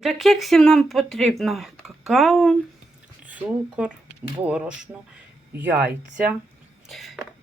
Для кексів нам потрібно какао, цукор, борошно, яйця.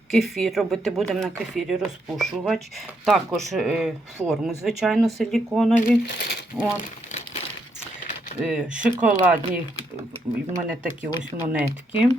Кефір робити будемо на кефірі розпушувач. Також е, форми, звичайно, силіконові. От. Е, шоколадні, в мене такі ось монетки.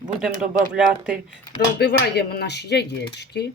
Будемо додати. Розбиваємо наші яєчки.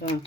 Так,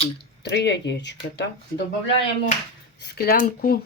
три яєчка, так. Додаємо склянку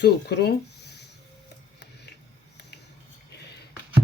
цукру.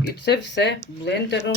І це все блендером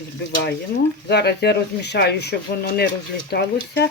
збиваємо. Зараз я розмішаю, щоб воно не розліталося.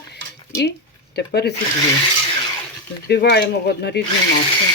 І тепер зіб'ю. Збиваємо в однорідну масу.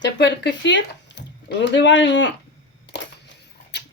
Тепер кефір виливаємо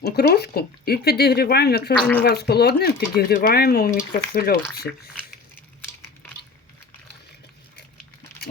у кружку і підігріваємо, якщо він у вас холодний, підігріваємо у мікрохвильовці.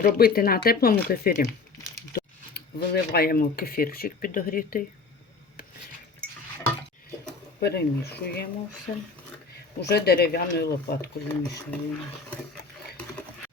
Робити на теплому кефірі. Виливаємо кефірчик підогрітий. Перемішуємо все. Уже дерев'яною лопаткою мішаємо.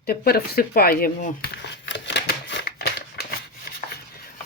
Тепер всипаємо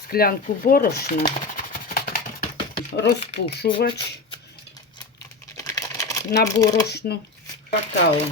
склянку борошна, розпушувач на борошно, какао.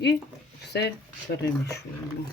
І все перемішуємо.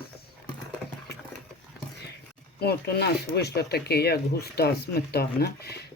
От у нас вийшло таке, як густа сметана.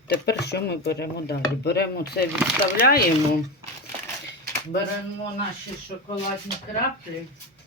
Тепер що ми беремо далі? Беремо це, відставляємо, беремо наші шоколадні краплі,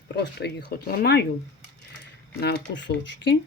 просто їх от ламаю на кусочки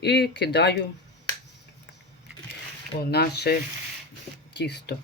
і кидаю у наше тісто.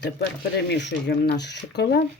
Тепер перемішуємо наш шоколад.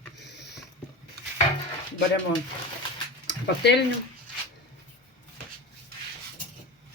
Беремо пательню.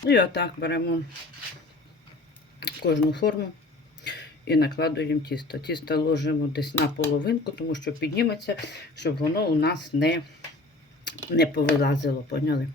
І отак беремо кожну форму і накладуємо тісто. Тісто ложимо десь на половинку, тому що підніметься, щоб воно у нас не, не повилазило, поняли?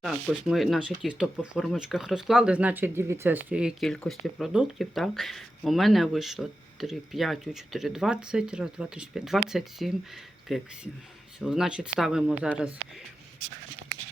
Так, ось ми наше тісто по формочках розклали. Значить, дивіться з цієї кількості продуктів. Так, у мене вийшло 3, 5, 4, 20, раз, 2, 3, 5, 27 кексів. Все, значить, ставимо зараз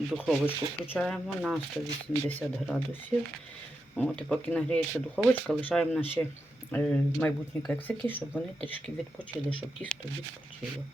духовочку, включаємо на 180 градусів. От, і поки нагріється духовочка, лишаємо наші е, майбутні кексики, щоб вони трішки відпочили, щоб тісто відпочило.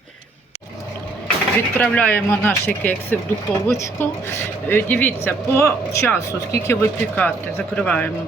Відправляємо наші кекси в духовочку. Е, Дивіться, по часу, скільки випікати, закриваємо.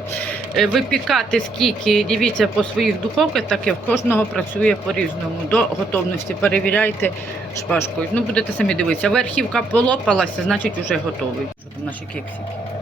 Е, Випікати скільки, дивіться, по своїх духовках, так і в кожного працює по-різному. До готовності перевіряйте шпажкою. Ну, будете самі дивитися. Верхівка полопалася, значить вже готовий. Що там наші кексики?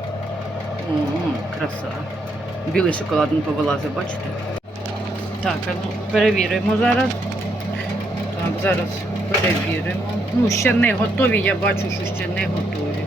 Краса. Білий шоколад не повилазив, бачите? Так, ну, перевіримо зараз. Так, зараз перевіримо. Ну, ще не готові, я бачу, що ще не готові.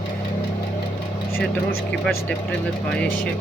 Ще трошки, бачите, прилипає. Ще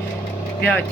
5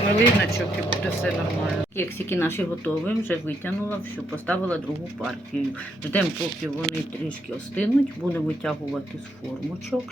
хвилиночок і буде все нормально. Кексики наші готові, вже витягнула, все, поставила другу партію. Ждемо, поки вони трішки остинуть, будемо витягувати з формочок.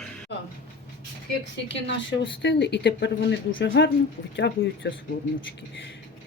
Кексики наші остили, і тепер вони дуже гарно витягуються з формочки.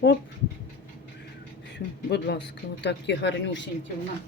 Оп. Все, будь ласка, отакі гарнюсінькі в нас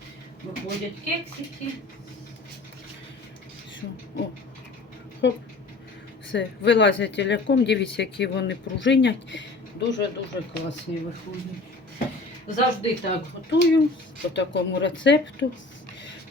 виходять кексики. Все, о, хоп. Все, вилазять ляком, дивіться, які вони пружинять. Дуже-дуже класні виходять. Завжди так готую по такому рецепту.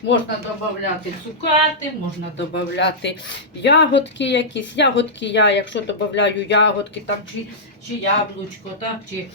Можна додати цукати, можна додати ягодки якісь. Ягодки я, якщо додаю ягодки там, чи, чи яблучко, так, чи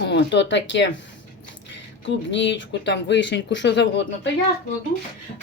о, то таке клубничку, там, вишеньку, що завгодно, то я кладу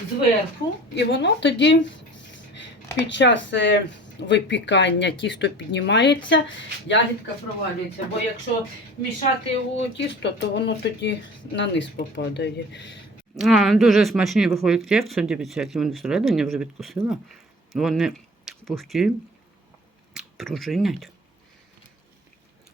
зверху, і воно тоді під час е, випікання тісто піднімається, ягідка провалюється. Бо якщо мішати у тісто, то воно тоді на низ попадає. А, дуже смачні виходять кекси. Дивіться, які вони всередині вже відкусила. Вони пусті, пружинять.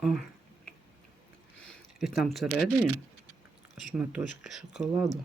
О. І там всередині шматочки шоколаду.